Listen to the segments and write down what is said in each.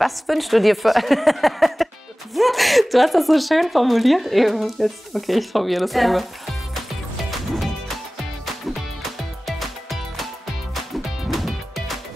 Was wünschst du dir für... du hast das so schön formuliert eben. Jetzt, okay, ich probiere das ja. immer.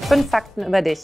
Fünf Fakten über dich.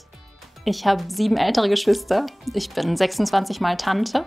Ich habe sieben ältere Geschwister. Ich bin 26 Mal Tante.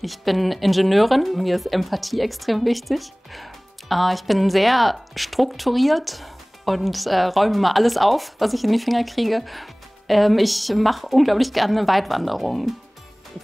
Ich bin Ingenieurin. Mir ist Empathie extrem wichtig. Äh, ich bin sehr strukturiert und äh, räume mal alles auf, was ich in die Finger kriege. Ähm, ich mache unglaublich gerne Weitwanderungen.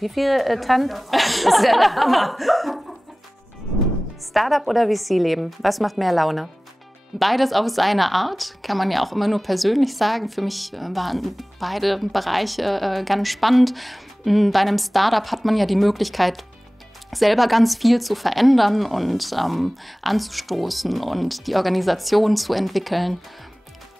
Wie viele äh, Tanten? Das ist ja der Hammer. Startup oder VC-Leben? Was macht mehr Laune? Beides auf seine Art, kann man ja auch immer nur persönlich sagen. Für mich äh, waren beide Bereiche äh, ganz spannend. Hm, bei einem Startup hat man ja die Möglichkeit, selber ganz viel zu verändern und ähm, anzustoßen und die Organisation zu entwickeln.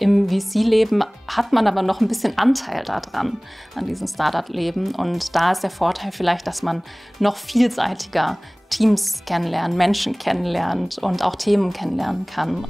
Im VC-Leben hat man aber noch ein bisschen Anteil daran, an diesem Startup-Leben. Und da ist der Vorteil vielleicht, dass man noch vielseitiger Teams kennenlernt, Menschen kennenlernt und auch Themen kennenlernen kann.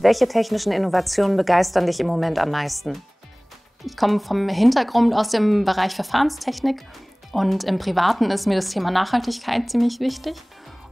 Welche technischen Innovationen begeistern dich im Moment am meisten? Ich komme vom Hintergrund aus dem Bereich Verfahrenstechnik und im Privaten ist mir das Thema Nachhaltigkeit ziemlich wichtig.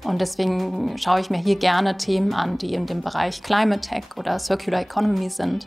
Und deswegen schaue ich mir hier gerne Themen an, die in dem Bereich Climate Tech oder Circular Economy sind.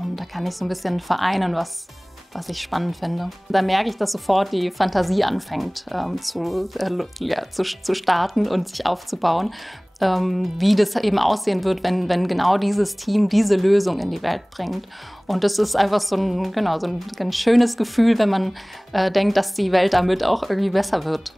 Und da kann ich so ein bisschen vereinen, was, was ich spannend finde. Da merke ich, dass sofort die Fantasie anfängt ähm, zu, äh, ja, zu, zu starten und sich aufzubauen, ähm, wie das eben aussehen wird, wenn, wenn genau dieses Team diese Lösung in die Welt bringt. Und das ist einfach so ein, genau, so ein ganz schönes Gefühl, wenn man äh, denkt, dass die Welt damit auch irgendwie besser wird.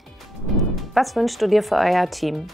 Was wünschst du dir für euer Team?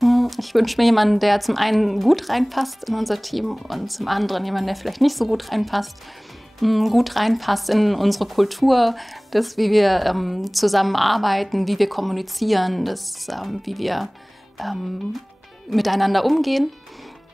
Hm, ich wünsche mir jemanden, der zum einen gut reinpasst in unser Team und zum anderen jemanden, der vielleicht nicht so gut reinpasst. Hm, gut reinpasst in unsere Kultur, das, wie wir ähm, zusammenarbeiten, wie wir kommunizieren, das, ähm, wie wir ähm, miteinander umgehen.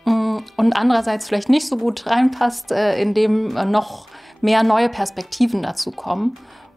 Hm, und andererseits vielleicht nicht so gut reinpasst, äh, indem äh, noch mehr neue Perspektiven dazu kommen.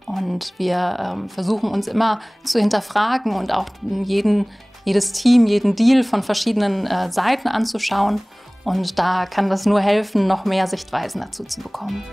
Und wir ähm, versuchen uns immer zu hinterfragen und auch jeden, jedes Team, jeden Deal von verschiedenen äh, Seiten anzuschauen. Und da kann das nur helfen, noch mehr Sichtweisen dazu zu bekommen.